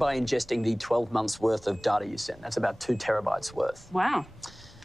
by ingesting the 12 months worth of data you sent. That's about two terabytes worth. Wow.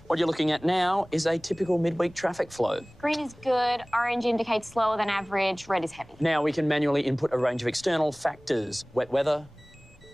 What you're looking at now is a typical midweek traffic flow. Green is good, orange indicates slower than average, red is heavy. Now we can manually input a range of external factors wet weather,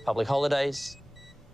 public holidays,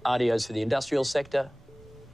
RDOs for the industrial sector.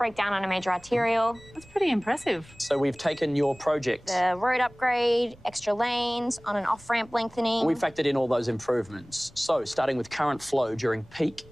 Breakdown on a major arterial, That's pretty impressive. So we've taken your project. the road upgrade, extra lanes, on and off ramp lengthening. We factored in all those improvements. So, starting with current flow during peak,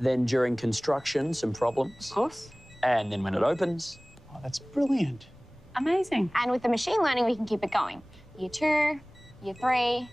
then during construction, some problems, Of course. and then when it opens, Oh, that's brilliant. Amazing. And with the machine learning, we can keep it going. Year two, year three,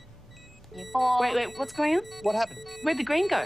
year four. Wait, wait, what's going on? What happened? Where'd the green go?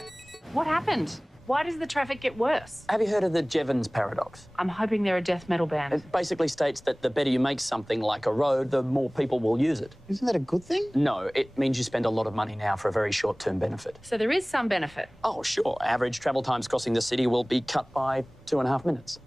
What happened? Why does the traffic get worse? have you heard of the Jevons paradox? I'm hoping they're a death metal band. It basically states that the better you make something like a road, the more people will use it. Isn't that a good thing? No, it means you spend a lot of money now for a very short term benefit. So there is some benefit. Oh, sure. Average travel times crossing the city will be cut by two and a half minutes,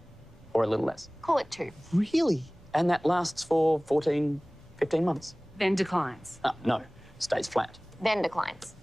or a little less. Call it two. Really? And that lasts for 14, 15 months. Then declines. Ah, no, stays flat. Then declines.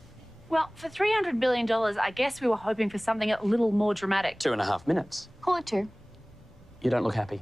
Well, for $300 billion, I guess we were hoping for something a little more dramatic. Two and a half minutes. Call it two. You don't look happy.